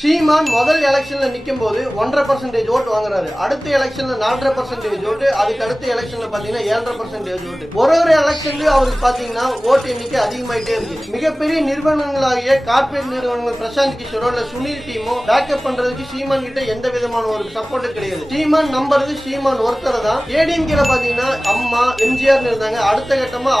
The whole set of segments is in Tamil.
சீமான் முதல் எலெக்ஷன்ல நிக்கும் போது ஒன்றரை பர்சன்டேஜ் ஓட்டு வாங்குறாரு. அடுத்த எலெக்ஷன்ல நாலரை பர்சன்டேஜ் ஓட்டு அதுக்கு அடுத்த எலெக்ஷன்ல பாத்தீங்கன்னா ஏழரை பர்சன்டேஜ் ஓட்டு ஒரு ஒரு எலெக்ஷன்லயும் அவருக்கு பாத்தீங்கன்னா ஓட்டு எண்ணிக்கை அதிகமாயிட்டே இருக்கு. மிகப்பெரிய நிறுவனங்களாகிய கார்பரேட் நிறுவனங்கள் பிரசாந்த் கிஷோரோ இல்ல சுனில் டீமோ பேக்கப் பண்றதுக்கு சீமான் கிட்ட எந்த விதமான ஒரு சப்போர்ட் கிடையாது. சீமான் நம்புறது சீமான் ஒருத்தர் தான். ஏடிஎம்கேல பாத்தீங்கன்னா அம்மா எம்ஜிஆர் இருந்தாங்க. அடுத்த கட்டமா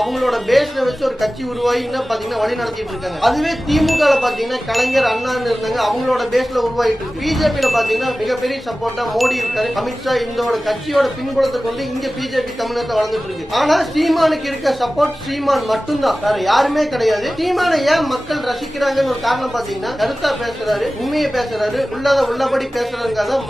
அவங்களோட பேஸ்ல வச்சு ஒரு கட்சி உருவாகி இன்னும் பாத்தீங்கன்னா வழி நடத்திட்டு இருக்காங்க. அதுவே திமுக பாத்தீங்கன்னா கலைஞர் அண்ணான்னு இருந்தாங்க. அவங்களோட பேஸ்ல உருவாயிட்டு இருக்கு. பிஜேபியில பாத்தீங்கன்னா மிகப்பெரிய சப்போர்ட்டா மோடி இருக்காரு. அமித்ஷா இந்த கட்சியோட பின்புலத்தை கொண்டு இங்க பிஜேபி தமிழகத்தை வளர்ந்துட்டு இருக்கு. ஆனா சீமானுக்கு இருக்க சப்போர்ட் சீமான் மட்டும்தான். வேற யாருமே கிடையாது. சீமானை ஏன் மக்கள் ரசிக்கிறாங்கன்னு ஒரு காரணம் பாத்தீங்கன்னா கருத்தா பேசுறாரு உண்மையை பேசுறாரு உள்ளத உள்ளபடி பேசுறாருக்காக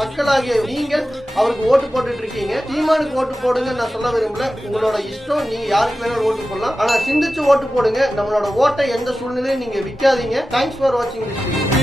மக்களாகிய நீங்கள் அவருக்கு ஓட்டு போட்டுட்டு இருக்கீங்க. சீமானுக்கு ஓட்டு போடுங்க நான் சொல்ல விரும்பல. உங்களோட இஷ்டம் நீங்க யாருக்கு வேணாலும் ஓட்டு போடலாம். ஆனா சிந்திச்சு ஓட்டு போடுங்க. நம்மளோட ஓட்டை எந்த சூழ்நிலையும் நீங்க விற்காதீங்க. தேங்க்ஸ் ஃபார் வாட்சிங் திஸ்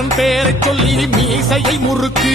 பிரபாகரன் பேரை சொல்லி மீசையை முறுக்கு.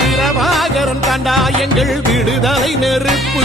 பிரபாகரன் கண்டா எங்கள் விடுதலை நெருப்பு.